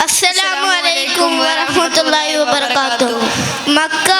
അസ്സലാമു അലൈക്കും വറഹ്മത്തുള്ളാഹി വബറകാതുഹു മക്ക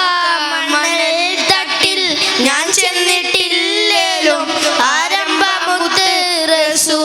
മണ്ണിൽ തട്ടിൽ ഞാൻ ചെന്നിട്ടില്ലേലും ആരംഭമുത്ത് റസൂ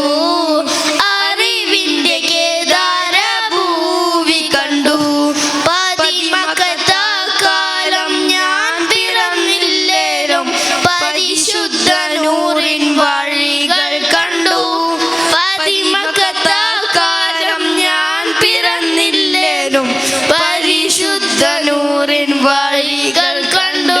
പരിശുദ്ധ നൂറിൻ വഴികൾ കണ്ടു.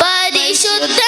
പരിശുദ്ധ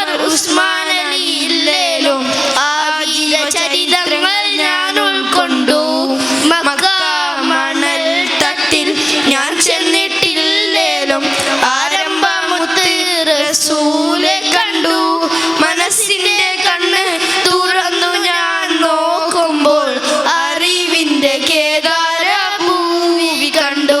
കേദാര ഭൂമി കണ്ടു.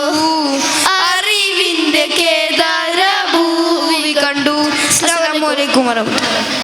അറിവിന്റെ കേദാര ഭൂവി കണ്ടു അസ്സലാമലൈക്കും വറഹമത്തുള്ളാഹി